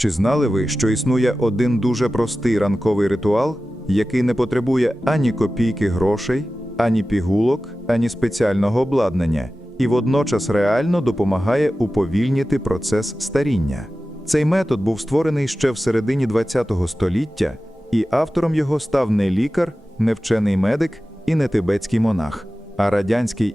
Чи знали ви, що існує один дуже простий ранковий ритуал, який не потребує ані копійки грошей, ані пігулок, ані спеціального обладнання, і водночас реально допомагає уповільнити процес старіння? Цей метод був створений ще в середині ХХ століття, і автором його став не лікар, не вчений медик і не тибетський монах, а радянський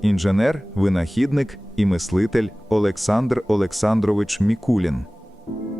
інженер, винахідник і мислитель Олександр Олександрович Мікулін.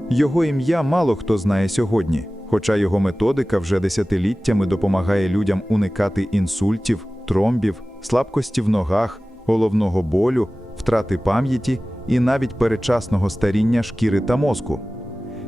Його ім'я мало хто знає сьогодні, хоча його методика вже десятиліттями допомагає людям уникати інсультів, тромбів, слабкості в ногах, головного болю, втрати пам'яті і навіть передчасного старіння шкіри та мозку.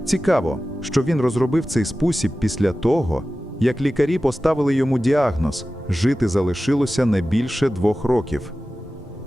Цікаво, що він розробив цей спосіб після того, як лікарі поставили йому діагноз жити залишилося не більше двох років.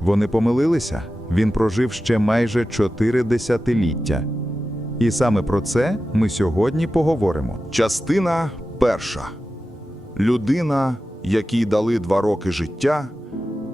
Вони помилилися, він прожив ще майже чотири десятиліття. І саме про це ми сьогодні поговоримо. Частина перша. Людина, якій дали два роки життя,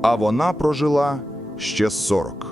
а вона прожила ще 40.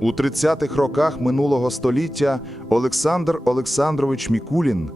У 30-х роках минулого століття Олександр Олександрович Мікулін,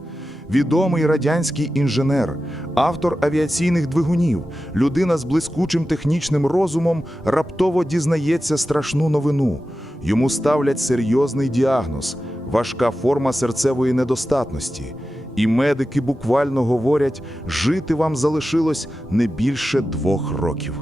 відомий радянський інженер, автор авіаційних двигунів, людина з блискучим технічним розумом, раптово дізнається страшну новину. Йому ставлять серйозний діагноз важка форма серцевої недостатності. І медики буквально говорять, жити вам залишилось не більше двох років.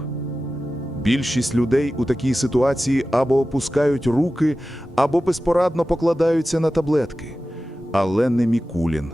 Більшість людей у такій ситуації або опускають руки, або безпорадно покладаються на таблетки. Але не Мікулін.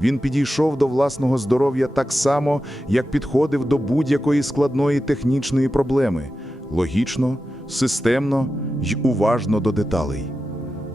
Він підійшов до власного здоров'я так само, як підходив до будь-якої складної технічної проблеми логічно, системно й уважно до деталей.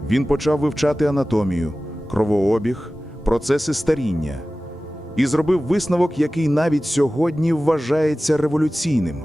Він почав вивчати анатомію, кровообіг, процеси старіння і зробив висновок, який навіть сьогодні вважається революційним.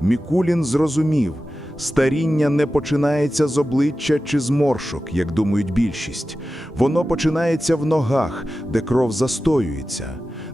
Мікулін зрозумів, старіння не починається з обличчя чи з моршок, як думають більшість. Воно починається в ногах, де кров застоюється,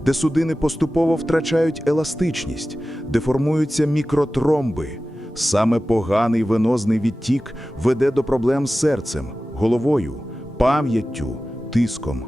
де судини поступово втрачають еластичність, де формуються мікротромби. Саме поганий венозний відтік веде до проблем з серцем, головою, пам'яттю, тиском.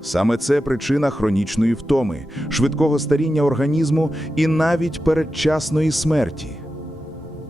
Саме це причина хронічної втоми, швидкого старіння організму і навіть передчасної смерті.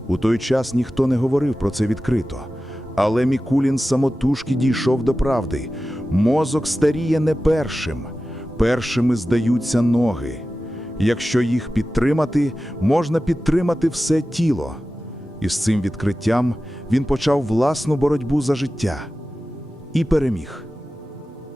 У той час ніхто не говорив про це відкрито. Але Мікулін самотужки дійшов до правди. Мозок старіє не першим. Першими здаються ноги. Якщо їх підтримати, можна підтримати все тіло. І з цим відкриттям він почав власну боротьбу за життя і переміг.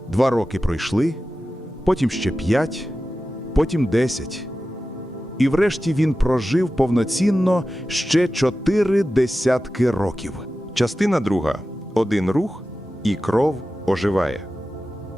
Два роки пройшли, потім ще п'ять, потім десять. І врешті він прожив повноцінно ще чотири десятки років. Частина друга. Один рух і кров оживає.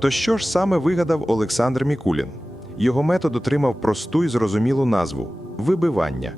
То що ж саме вигадав Олександр Мікулін? Його метод отримав просту і зрозумілу назву вибивання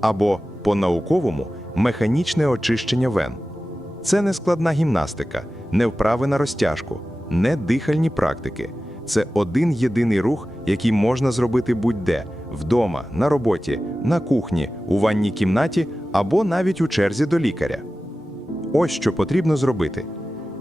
або по-науковому механічне очищення вен. Це не складна гімнастика, не вправи на розтяжку, не дихальні практики. Це один єдиний рух, який можна зробити будь-де вдома, на роботі, на кухні, у ванній кімнаті або навіть у черзі до лікаря. Ось що потрібно зробити.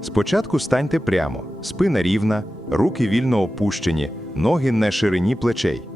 Спочатку станьте прямо, спина рівна, руки вільно опущені, ноги на ширині плечей.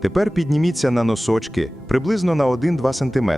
Тепер підніміться на носочки приблизно на 1-2 см.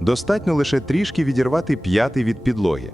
Достатньо лише трішки відірвати п'яти від підлоги.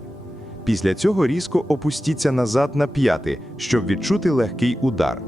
Після цього різко опустіться назад на п'яти, щоб відчути легкий удар.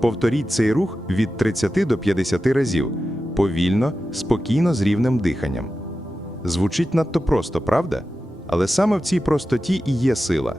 Повторіть цей рух від 30 до 50 разів, повільно, спокійно з рівним диханням. Звучить надто просто, правда? Але саме в цій простоті і є сила.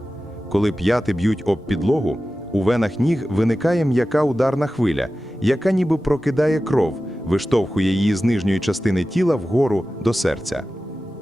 Коли п'яти б'ють об підлогу, у венах ніг виникає м'яка ударна хвиля, яка ніби прокидає кров, виштовхує її з нижньої частини тіла вгору до серця.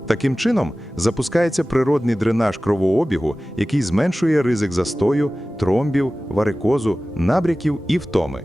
Таким чином запускається природний дренаж кровообігу, який зменшує ризик застою, тромбів, варикозу, набряків і втоми.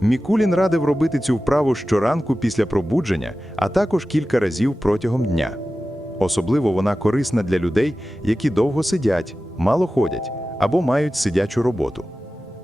Мікулін радив робити цю вправу щоранку після пробудження, а також кілька разів протягом дня. Особливо вона корисна для людей, які довго сидять, мало ходять або мають сидячу роботу.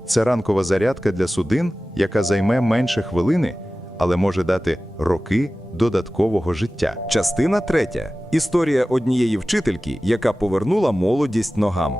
Це ранкова зарядка для судин, яка займе менше хвилини, але може дати роки додаткового життя. Частина третя. Історія однієї вчительки, яка повернула молодість ногам.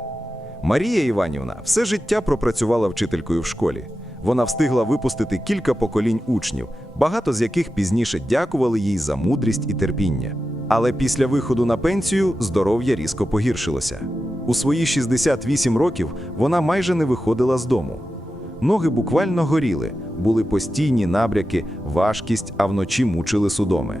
Марія Іванівна все життя пропрацювала вчителькою в школі. Вона встигла випустити кілька поколінь учнів, багато з яких пізніше дякували їй за мудрість і терпіння. Але після виходу на пенсію здоров'я різко погіршилося. У свої 68 років вона майже не виходила з дому. Ноги буквально горіли, були постійні набряки, важкість, а вночі мучили судоми.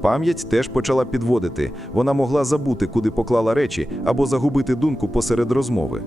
Пам'ять теж почала підводити, вона могла забути, куди поклала речі, або загубити думку посеред розмови.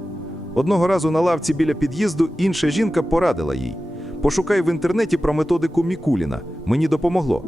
Одного разу на лавці біля під'їзду інша жінка порадила їй: пошукай в інтернеті про методику Мікуліна, мені допомогло.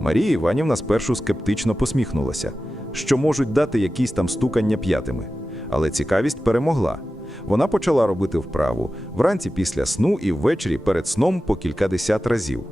Марія Іванівна спершу скептично посміхнулася, що можуть дати якісь там стукання п'ятими. Але цікавість перемогла. Вона почала робити вправу вранці після сну і ввечері перед сном по кількадесят разів.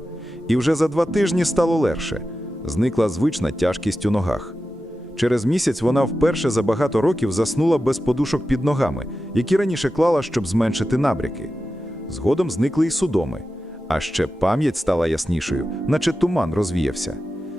І вже за два тижні стало легше. Зникла звична тяжкість у ногах. Через місяць вона вперше за багато років заснула без подушок під ногами, які раніше клала, щоб зменшити набряки. Згодом зникли й судоми. А ще пам'ять стала яснішою, наче туман розвіявся.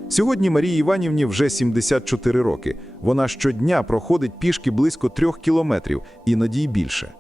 Сьогодні Марії Іванівні вже 74 роки. Вона щодня проходить пішки близько трьох кілометрів, іноді й більше.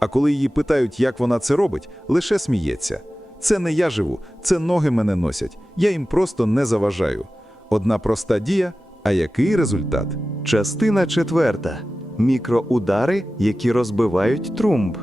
А коли її питають, як вона це робить, лише сміється. Це не я живу, це ноги мене носять. Я їм просто не заважаю. Одна проста дія, а який результат? Частина четверта. Мікроудари, які розбивають трумб.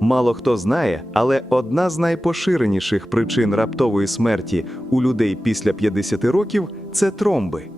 Мало хто знає, але одна з найпоширеніших причин раптової смерті у людей після 50 років це тромби.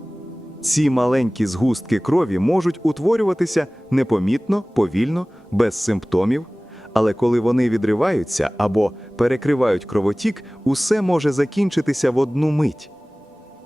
Ці маленькі згустки крові можуть утворюватися непомітно, повільно, без симптомів. Але коли вони відриваються або перекривають кровотік, усе може закінчитися в одну мить.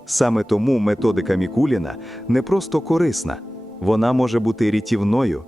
Саме тому методика Мікуліна не просто корисна, вона може бути рятівною.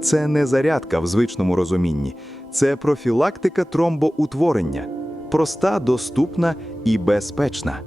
Це не зарядка в звичному розумінні, це профілактика тромбоутворення, проста, доступна і безпечна.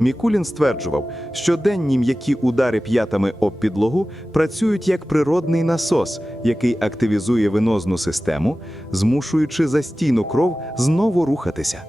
Мікулін стверджував, що денні м'які удари п'ятами об підлогу працюють як природний насос, який активізує венозну систему, змушуючи застійну кров знову рухатися.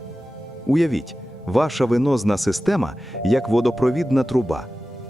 Уявіть, ваша венозна система як водопровідна труба.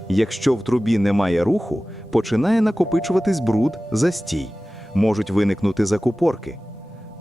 Якщо в трубі немає руху, починає накопичуватись бруд, застій, можуть виникнути закупорки.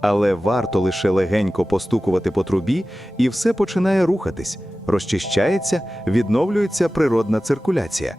Але варто лише легенько постукувати по трубі, і все починає рухатись, розчищається, відновлюється природна циркуляція.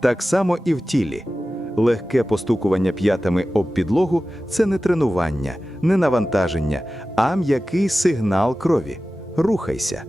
Так само і в тілі. Легке постукування п'ятами об підлогу це не тренування, не навантаження, а м'який сигнал крові. Рухайся.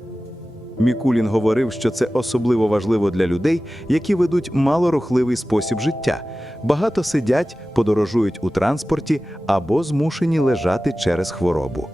Мікулін говорив, що це особливо важливо для людей, які ведуть малорухливий спосіб життя, багато сидять, подорожують у транспорті або змушені лежати через хворобу.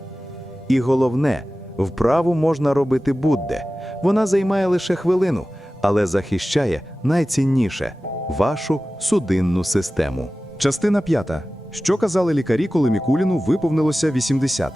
І головне, вправу можна робити будь-де. Вона займає лише хвилину, але захищає найцінніше вашу судинну систему. Частина п'ята. Що казали лікарі, коли Мікуліну виповнилося 80?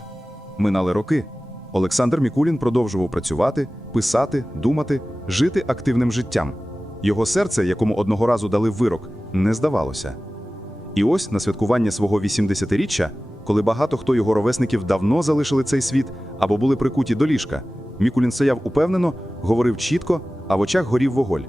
Минали роки. Олександр Мікулін продовжував працювати, писати, думати, жити активним життям. Його серце, якому одного разу дали вирок, не здавалося. І ось на святкування свого 80-річчя, коли багато хто його ровесників давно залишили цей світ або були прикуті до ліжка, Мікулін стояв упевнено, говорив чітко, а в очах горів вуголь.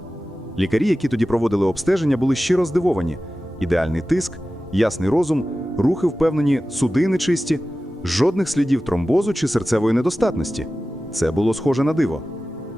Лікарі, які тоді проводили обстеження, були щиро здивовані. Ідеальний тиск, ясний розум, рухи впевнені, судини чисті, жодних слідів тромбозу чи серцевої недостатності. Це було схоже на диво.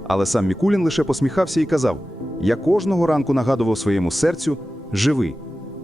Але сам Мікулін лише посміхався і казав: Я кожного ранку нагадував своєму серцю живи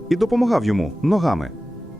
і допомагав йому ногами.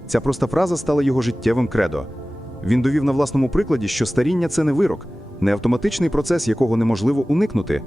Ця проста фраза стала його життєвим кредо. Він довів на власному прикладі, що старіння це не вирок, не автоматичний процес, якого неможливо уникнути.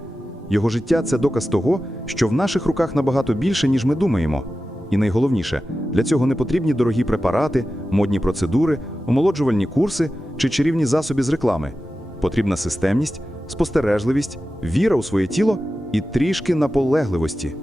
Його життя це доказ того, що в наших руках набагато більше, ніж ми думаємо. І найголовніше, для цього не потрібні дорогі препарати, модні процедури, омолоджувальні курси чи чарівні засоби з реклами. Потрібна системність, спостережливість, віра у своє тіло і трішки наполегливості.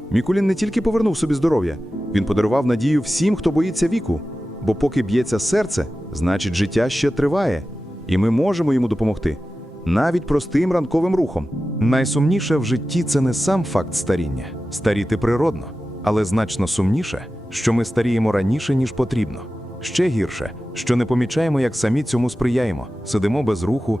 Мікулін не тільки повернув собі здоров'я, він подарував надію всім, хто боїться віку. Бо поки б'ється серце, значить життя ще триває, і ми можемо йому допомогти, навіть простим ранковим рухом. Найсумніше в житті це не сам факт старіння, старіти природно, але значно сумніше, що ми старіємо раніше, ніж потрібно. Ще гірше, що не помічаємо, як самі цьому сприяємо, сидимо без руху,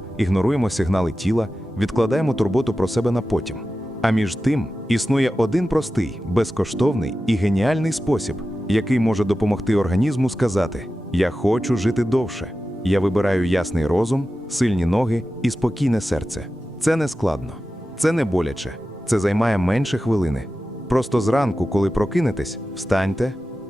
ігноруємо сигнали тіла, відкладаємо турботу про себе на потім. А між тим існує один простий, безкоштовний і геніальний спосіб який може допомогти організму сказати: Я хочу жити довше. Я вибираю ясний розум, сильні ноги і спокійне серце. Це не складно, це не боляче, це займає менше хвилини. Просто зранку, коли прокинетесь, встаньте,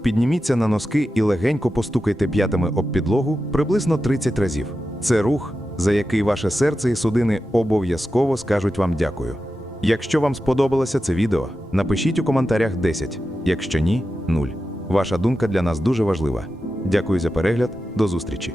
підніміться на носки і легенько постукайте п'ятами об підлогу приблизно 30 разів. Це рух, за який ваше серце і судини обов'язково скажуть вам дякую. Якщо вам сподобалося це відео, напишіть у коментарях 10, якщо ні 0. Ваша думка для нас дуже важлива. Дякую за перегляд, до зустрічі!